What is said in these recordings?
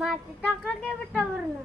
माती टाका त्या विटावरनं.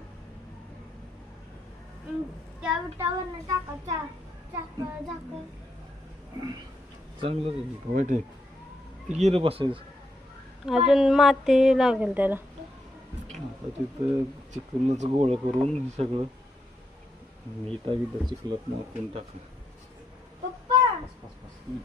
त्या विटावरनं टाका चा झाका. चांगलं. वाईट आहे. गिरं बसायचं. अजून माती लागेल त्याला. आता तिथं चिखलच गोळा करून हे सगळं मीठ बिटा चिखलात आपण टाकलं. पप्पा हम्म.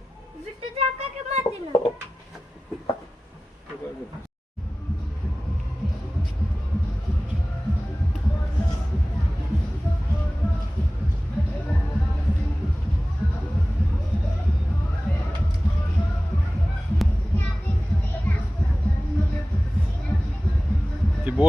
विट टाका की मातीनं.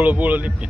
बोळ बोळ लिपी.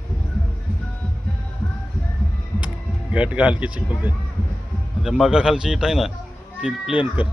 घट घाल की चिकल ते म्हणजे मगा खालची इट आहे ना ती प्लेन कर.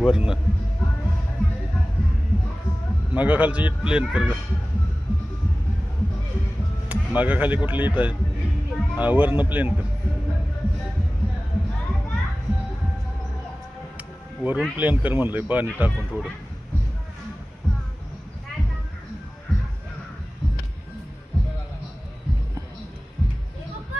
वरनं. मागा खालची इट प्लेन कर ग. मागा खाली कुठली इट आहे? हा वरनं प्लेन कर. वरून प्लेन कर म्हणलंय पाणी टाकून थोडं.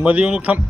मध्ये येऊन थांब.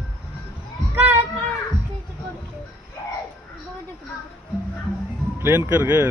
प्लेन कर ग.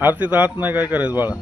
आरतीत आत नाही काय करायचं बाळा.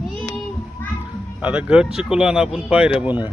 ही आता गट चिकूला ना आपण पायऱ्या बनवू.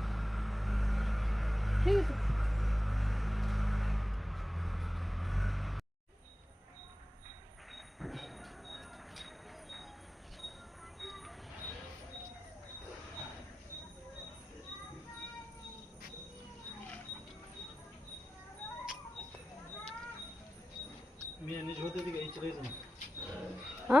हा?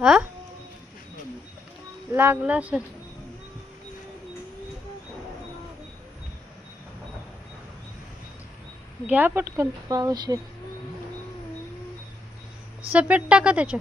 हा? लागलं असं घ्या पटकन आहे. सफेद टाका त्याच्या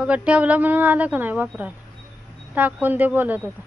बघा ठेवलं म्हणून आलं का नाही वापरायला टाकून दे बोलत होता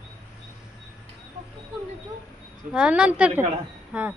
हा नंतर ठेव. हा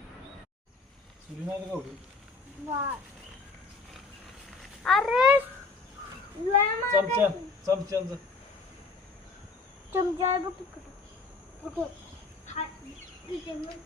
अरे. चमचा चमचा चमचा आहे बघ तिकडं. इथे बघ.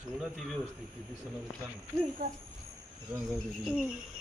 सोडा ती व्यवस्थित ती आहे. रंगवते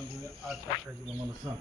ती. तुला रांगोळी आठ टाकायची का मला सांग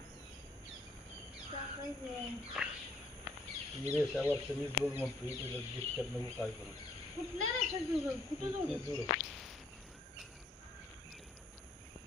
मी रेषा वर्ष मीच बघ म्हणतोय तुला डिस्कट नको काय करू कुठल्या रेषा घेऊ गं? कुठं जाऊ ते जुळव.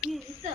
ही इथं.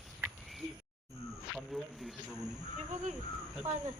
हम्म, पाणी वाढते का शेतामध्ये? हे बघ की, पानं.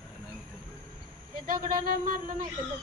काय नाही हे दगडाला मारलं नाही का लग.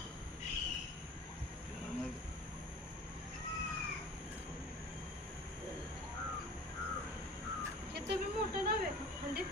हे तुम्ही मोठं नव्हे म्हणजे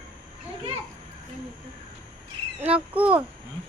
नको हम्म?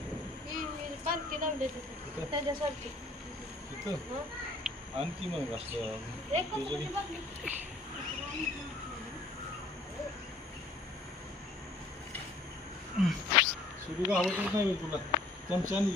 ही बारकी लावले तिथे त्याच्यासारखी इथं हं? आणखी मग असं एक तुझं कपड्याची बाटली. सुरू गावातच नाही तुला चमच्याने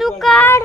तू काढ.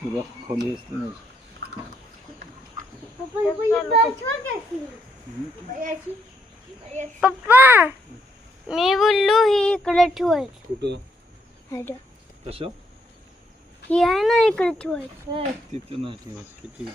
तुला खोली असते ना पप्पा मी बोललो ही इकडे ठेवायची. कुठं? हायडा. कसं ही आहे ना इकडे ठेवायची. तिथं नाही ठेवायचं किती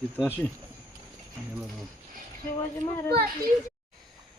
तिथं अशी. शिवाजी महाराज.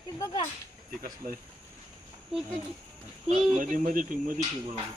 हे बघा. ते कसलं आहे? मध्ये मध्ये ठेवमध्ये ठेव बरोबर.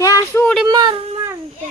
असं उडी मारून मारून ते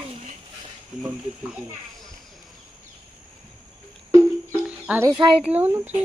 अरे साईडला हो ना ते.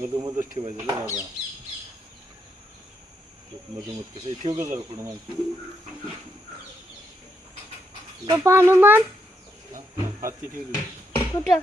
मधोमधच ठेवायचं बघा बाबा. मधोमध कसं? ठेव का जरा मागे. पप्पा हनुमान हाती ठेव दे. कुठं?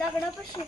दगडापाशी?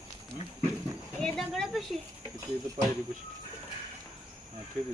हे? दगडापाशी. तिथे इथं पायरी कशी हा ठेव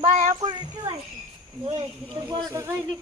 बाया कुठे ठेवायची? राहिली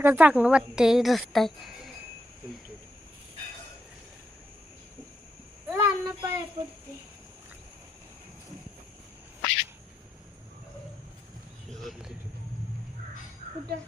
की चांगलं वाटते रस्ता. लहान पाय पडते. कुठं?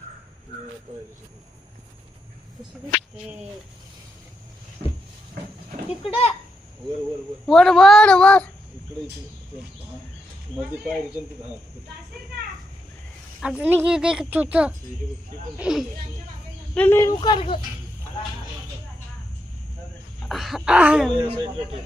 तिकडं. वर वर वर वर वर वर इकडे हा. मध्ये पायरीच्या तिथं हा तिथं. अजून एक एक छोट हे बघ, ते पण. मी मी उकार ग त्याला या साईडला ठेव.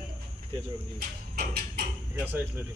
त्याच्यावर घे. या साईडला ठेव.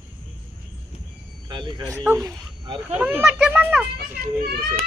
खाली खाली आर खाली. असं इकडे सर.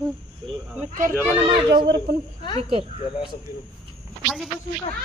सरळ, हा. याला- याला माझ्यावर पण हे कर असं फिरव.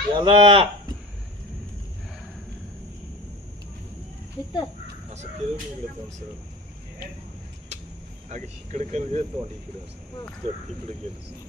याला इथं असं फिरव की इकडे तोंड सरळ अगे इकडे कर इकडे असं. तर तिकडे गेलं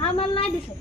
आम्हाला नाही दिसत.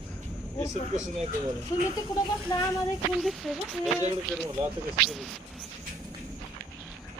दिसत कसं नाही तुम्हाला? तुम्ही तिकडं बसला आम्हाला इकडून दिसतोय का त्याच्याकडे कर मला आता कसं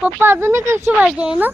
पप्पा अजून एक शिवायचे आहे ना?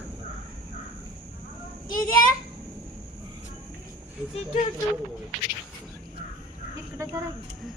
इकडे करा की.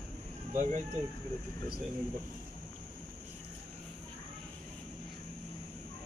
बघायचं इकडे तिकडे सैनिक बघ.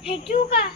हे ठेवू का?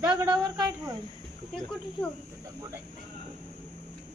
दगडावर काय ठेवायचं? हे कुठे ठेवू?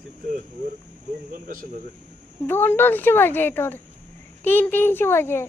तिथं वर दोन दोन कशाला रे? दोन दोन शिवायचे आहेत वर. तीन तीन आहेत.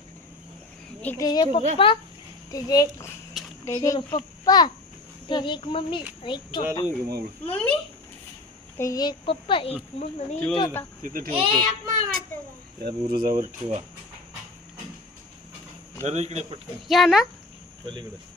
एक त्याचे पप्पा. त्याचे एक त्याचे एक पप्पा. त्याची एक मम्मी. आणि एक छोटा का मम्मी? त्याचे एक पप्पा. एक मम्मी. आणि एक ठेवा छोटा तिथं ठेवा. त्या बुरुजावर ठेवा. जरा इकडे पटकन. या ना. पलीकडे.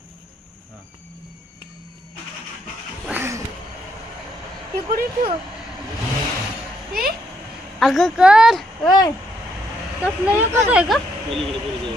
कुठे ठेवू? हे? अगं कर. होय. तसलं एकच आहे का?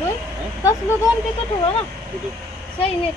होय. तसलं दोन तिथं ठेवा ना. सैनिक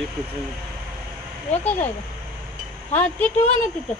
एकच आहे. का? हा ते ठेवा ना तिथं.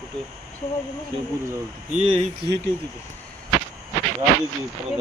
कुठे? शिवाजी ते महाराज हे हे हे ती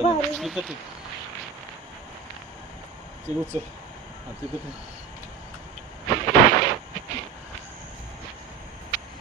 भारी. तिथं ठेव ते उचल हा तिथं ठेव.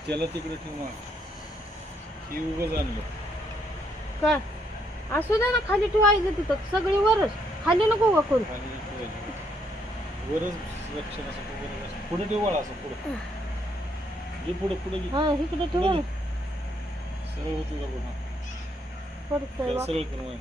त्याला तिकडे ठेव. ही उभं आणलं. काय? असू दे ना खाली ठेवायचं तिथं. सगळी वरच. खाली नको करू. खाली ठेवायची. वरच लक्षण असं वरच असं. पुढे ठेव असं पुढं. पुढं पुढे घे हा इकडे ठेवा. सरळ होतो का हा. त्याला. सरळ कर मग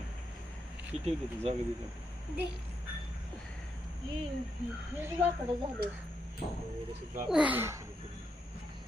ती ठेव तिथं जागा तिथं. दे. वाकडं झालं.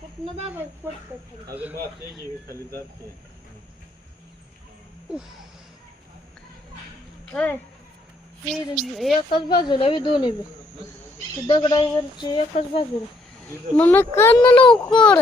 कुठनं पडतं खाली. अजून माती आहे की खाली होय. हे एकाच बाजूला बी दोन्ही बी ती दगडावरची एकाच बाजूला मम्मी कर ना लवकर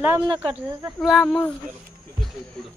लांब ना काट लांब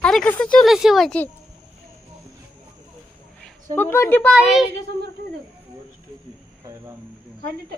अरे कसं चुला शिवायची पप्पा, ती बाई. समोर ठेव दे. खाली ठेव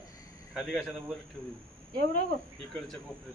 खाली कशाला वर ठेव एवढं बघ इकडच्या कोपऱ्यात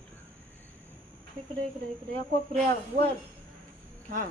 ठेव इकडे इकडे इकडे या कोपऱ्यावर वर हा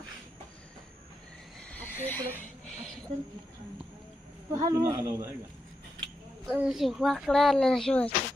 असं इकडं असं कर. तू हलवू पुन्हा हलवलं आहे का अशी वाकडा आलेला शिवायचं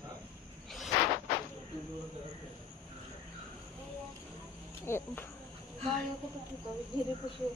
बाया कुठं ठेवतात? घरी कशी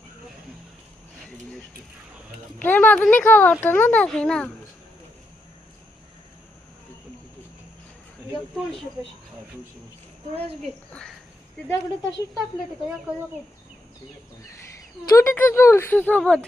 ते माझं नाही खावं वाटतं ना दाखी ना एक तुळशी कशी? हा तुळशी गोष्ट तुळस घे ते दगड तशीच टाकले ते का? एका एका छोटी तुळशी सोबत.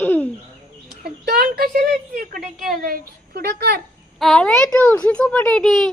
तोंड कशाला इकडे केलंय पुढे कर. अरे तुळशी सोबत आहे ती.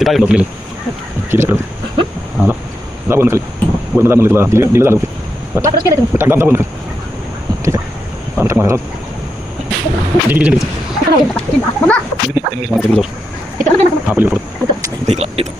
ते काय होतं किती करत हा जा बंद खाली वर जा म्हणलं तुला दिलं दिलं झालं ते टाक दाब कर ठीक आहे हा टाक आहे हा पुढं इथं इथं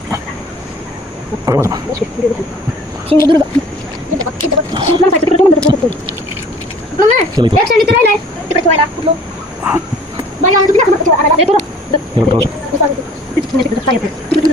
इथं अरे बघा चला इथं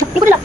हे बघा,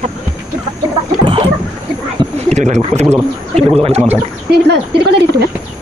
इकडे राहिलं वरती पुढं झालं इकडे पुढं राहिलं माणसं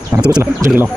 हा ते चला इकडे लाव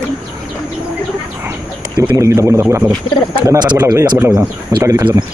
ते बघ ते मोडून मी डबल वर आपला त्यांना असं बटला असं बटला म्हणजे काय कधी खाली जात नाही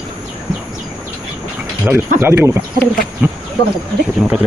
राहू दे राहू दे तिकडे नका ओके मग काय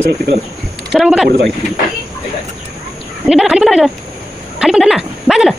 तरी कोणा जोडी तू कशी लांब चल चल तिकडे पुढे जाय खाली पण धरायचं. खाली पण धर ना बाय झालं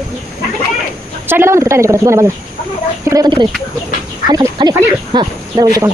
तिकडे जाऊ जातो ना साईड लागू नको अरे झेंड्यावर ठेवले ना ते बाजू समोर करायचे साईडला लावून काय त्याच्याकडे दोन्ही बाजू तिकडे पण तिकडे खाली खाली खाली हां दरवाजा कोण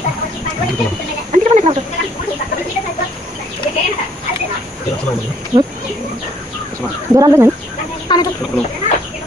दोन आणलं नाही ना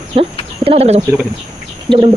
हं? इथे लावलं दगडाचं. जगदंब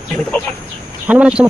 हनुमानाच्या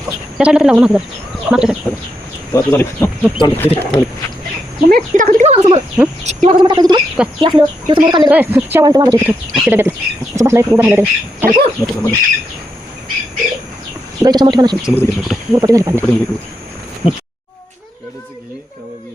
त्या मम्मी ती दाखवते की मला समोर ती मला समोर दाखवते तुला काय? ती असलं ती समोर काढलं रे शेवण मागं तिथं तिथं. घेतलं असं बसलाय उभं राहिलं तरी खाली गायच्या समोर ठेवा झाली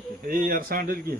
पाहिजे यार सांडेल.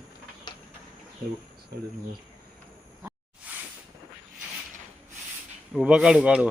उभा काढू काढू.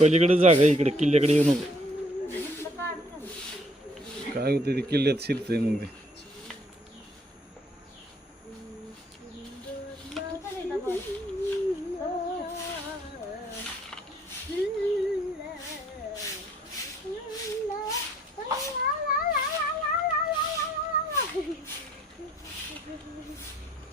पलीकडे जागा इकडे किल्ल्याकडे येऊ नको. काय होते ते किल्ल्यात शिरतंय मग ते.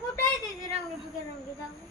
कुठे आहे त्याचे रंगी पिके रंगी धावले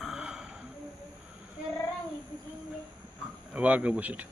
रंगी पिके वाघ बसट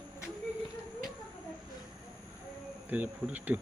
त्याच्या पुढेच ठेव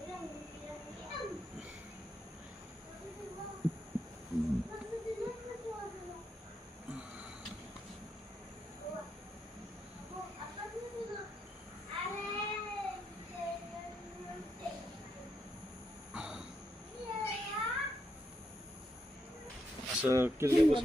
असं किल्ल्यापासून काढ नंदीचं काढ, नंदीचं.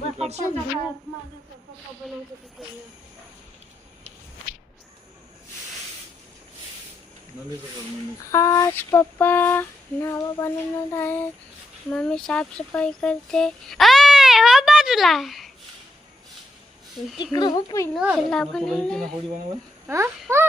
आज पप्पा नाव बनवणार आहे. मम्मी साफसफाई करते. हो बाजूला. तिकडं हो पहिलं. बनवायला? हो?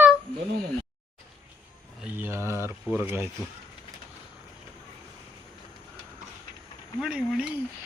यार पोरग आहे तू.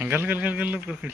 गल गल गल गल लवकर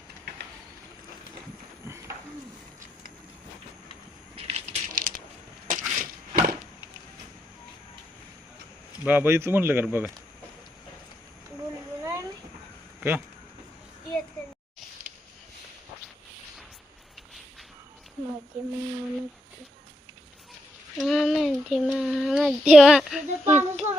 बाबा इथं म्हणलं कर बघा. का?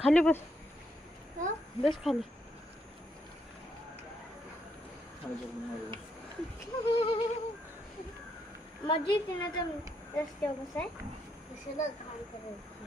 खाली बस. बस खाली. मजा येते ना तर रस्त्यावर बसाय कशाला घाण करायचं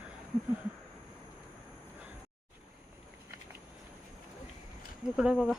इकडे बघा.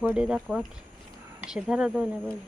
वडे दाखवा की. असे धरा दोन्ही बाजू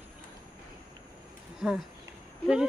हां. तुझी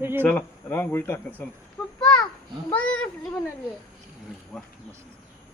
तुझी चला रांगोळी टाका चला. पप्पा बघा कसली बनवली वा मस्त.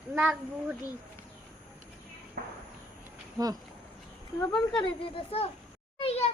नागबोरी. हां तुला पण करायचं तसं. नाही का?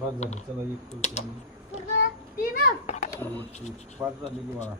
बाद झाली चला एक करतो मी. तुला तीनच शेवटची पाच झाली की मला.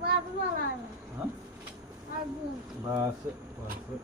वाजून मला आलं. हा? अजून. बस बस.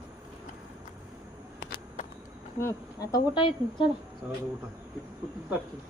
हं, आता उठा येत नाही चला. चला तर उठा. किती किती टाकशील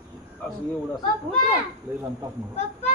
असं एवढं असं पप्पा! लई लहान टाक मग पप्पा!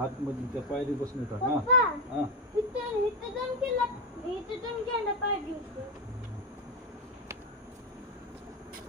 आतमध्ये त्या पायरी बसून टाक हा. पप्पा हा. इथं इथं जाऊन केला. इथं जाऊन गेला पाहिजे होतं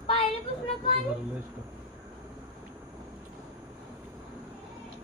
पाहिल्यापासून पाणी. जरा लयच टाक.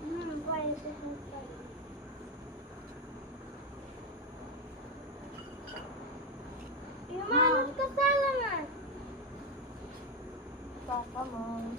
हम्म, पाहिल्यापासून पाणी. हे माणूस कसा आला नाही? बाबा मग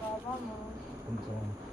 बाबा मग तुमचं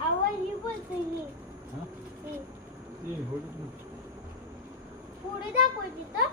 आवाज ही बोलते ही हा ही. ये होडीत ना. पुढे दाखवायची तर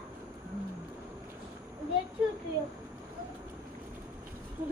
लेट शिवतोय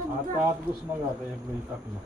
आता आत घुस मग आता एकदा हे टाकलं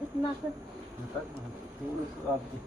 हे टाक ना तेवढंच आत घे.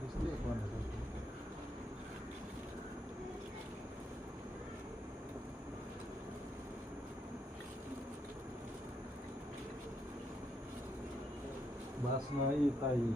दिसतंय कोणाचं? ताई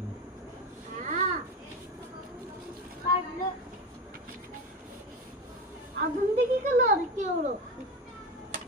हा. काढलं अजून की कलर केवढं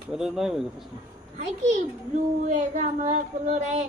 कलर नाही वेगळं तसं आहे की ब्लू आहे जांभळा कलर आहे.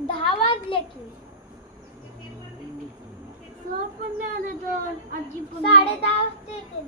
दहा वाजले की. सर पण नाही आले तर आजी पण साडे दहा वाजता येते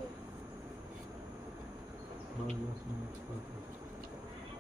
मी.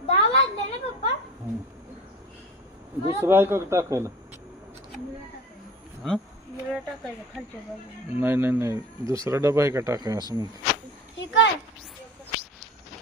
दहा वाजले ना पप्पा हम्म. दुसरं आहे का टाकायला हां? जिरं टाकायचं खालच्या बाजूला. नाही नाही नाही. दुसरा डबा आहे का टाकाय असं मग? हे काय?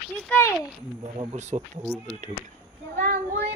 हे काय? आहे? बरोबर स्वतः उलट ठेवले. त्याला आंघोळी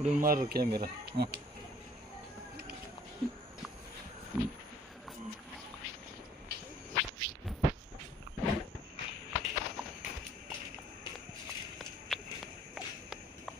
इकडून मार कॅमेरा हां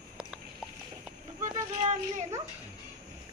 तू पण दगड आणले ना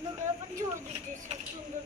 दगड पण ठेवून देते सुंदर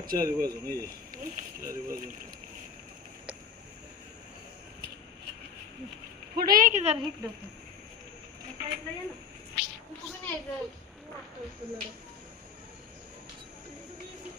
टाक चारी बाजून ये चारी बाजून पुढे ये की जरा इकडं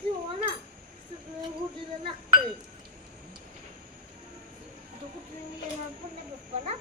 हो ना सगळं होडीला लागतंय तो कुठे येणार पण नाही पप्पा ना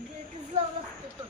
गेटच लावलं असतं तो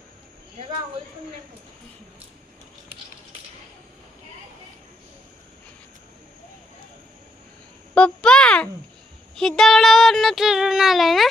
या रांगोळी पण नाही पडत. पप्पा हे दगडावरनं चढून आलाय ना?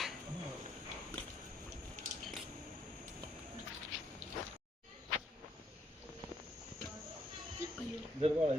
जर बाळा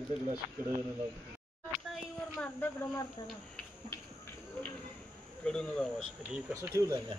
दगड मारताना हे कसं ठेवलं ना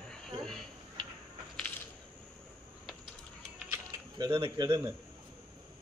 कडन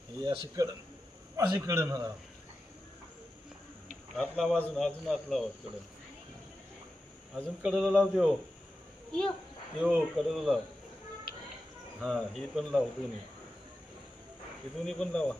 हे असं कडन अशी कडनं लाव हात वाजून अजून आतला वाज कडन अजून कडला लाव देव यो. यो कडला लाव. हा ही पण लाव दोन्ही. हे दोन्ही पण लावा.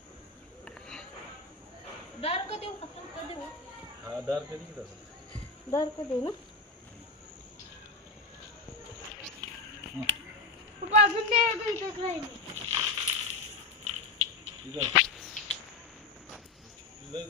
दार का देऊ का देऊ हा दार कधी कसं दार का देऊ ना? अजून इथेच राहिले.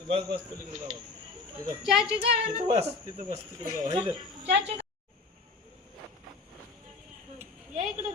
बस बस पलीकडे जावा इथं चाची गाणं तिथं बस तिथं बस तिकडे जावा हाय इथं. चाची या इकडे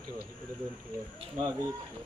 ठेवा इकडे दोन ठेवा मागे एक ठेवा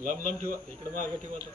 लांब लांब ठेवा इकडे मागे ठेवा आता.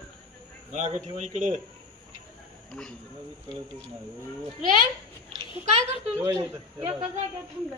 मागे ठेवा इकडे कळतच नाही ओ. प्रेम तू काय करतो ठेवा नुसतं? इथं या एका जागेवर थांबला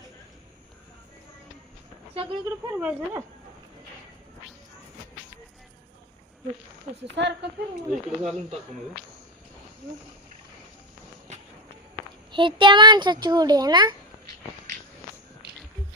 सगळीकडे फिरवायचं ना असं सारखं फिरवू बाजूला. इकडे घालून टाकू नको हे त्या माणसाची होडी आहे ना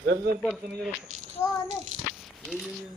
जर जर पडतं नाही गेलं हो ना ये, ये, ये.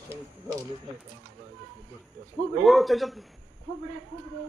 सगळं गावलंच नाही का? भरती असं. हो, त्याच्यात खोबड्या खोबड्या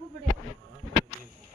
खोबड्या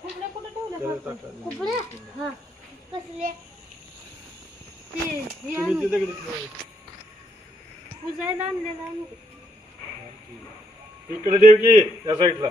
खोबड्या कुठे ठेवल्या त्याला टाका. कपडे हा कसले ते. पुजायला आणलेलं इकडे की त्या साईडला.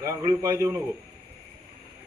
रांगोळी पाय देऊ नको.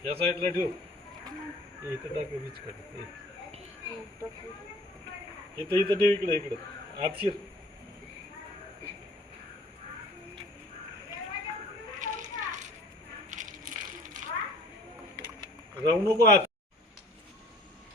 या साईडला ठेव. इथं टाक वीज काढ. इथं इथं ठेव इकडे इकडे. आत शिर. राहू नको आत.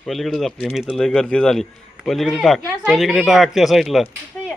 पलीकडे जा प्रेमी तर लय गर्दी झाली. पलीकडे टाक. पलीकडे टाक त्या साईडला ये.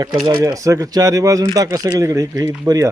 एका जाग्या सगळं चारी बाजून टाका सगळीकडे. ही बरी जरा.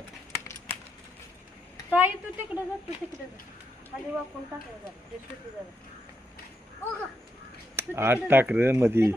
आत टाक रे मधी.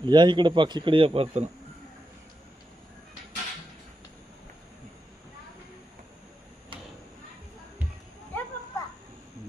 या इकडे पाक इकडे या परत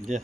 घ्या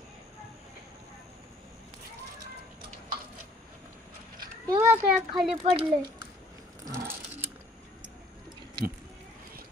काय खाली पडले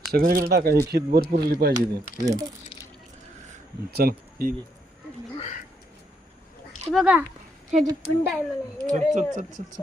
सगळीकडे टाका ही खीत भरपूरली पाहिजे ते प्रेम. चल. ठीक आहे. हे बघा ह्याच्यात पण डायमंड चल चल चल चल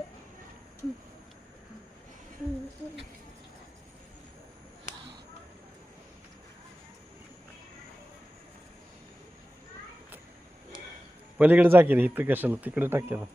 पलीकडे जा की रे इथं कशाला? तिकडे टाक्याला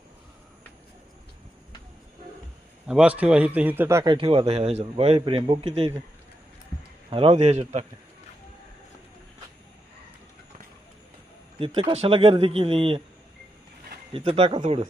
बस ठेवा इथं इथं टाकाय ठेवा आता ह्या ह्याच्यात. बाय प्रेम बघ किती आहे इथे. राहू दे ह्याच्यात टाकाय तिथं कशाला गर्दी केली? इथं टाका थोडं